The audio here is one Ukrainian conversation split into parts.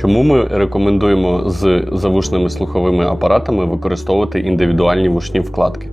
Чому ми рекомендуємо з завушними слуховими апаратами використовувати індивідуальні вушні вкладки?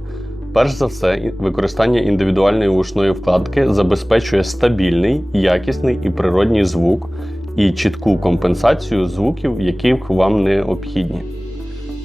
Перш за все, використання індивідуальної вушної вкладки забезпечує стабільний, якісний і природній звук і чітку компенсацію звуків, які вам необхідні.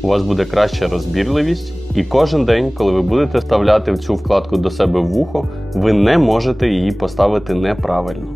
У вас буде краща розбірливість, і кожен день, коли ви будете вставляти цю вкладку до себе в вухо, ви не можете її поставити неправильно.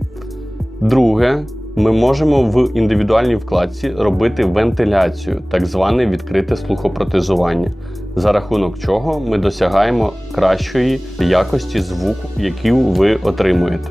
Друге, ми можемо в індивідуальній вкладці робити вентиляцію, так зване відкрите слухопротезування, за рахунок чого ми досягаємо кращої якості звуку, яку ви отримуєте.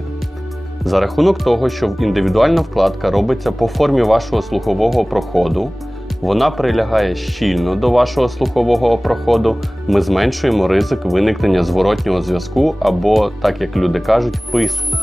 За рахунок того, що індивідуальна вкладка робиться по формі вашого слухового проходу, вона прилягає щільно до вашого слухового проходу, ми зменшуємо ризик виникнення зворотнього зв'язку або, так як люди кажуть, писку.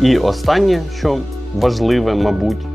І останнє, що важливе, мабуть,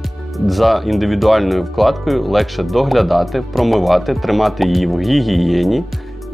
за індивідуальною вкладкою легше доглядати, промивати, тримати її в гігієні.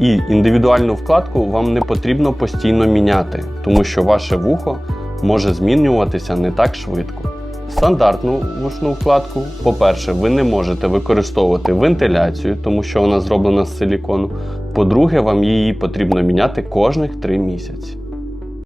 І індивідуальну вкладку вам не потрібно постійно міняти, тому що ваше вухо може змінюватися не так швидко. Стандартну вушну вкладку, по-перше, ви не можете використовувати вентиляцію, тому що вона зроблена з силікону. По-друге, вам її потрібно міняти кожних 3 місяці.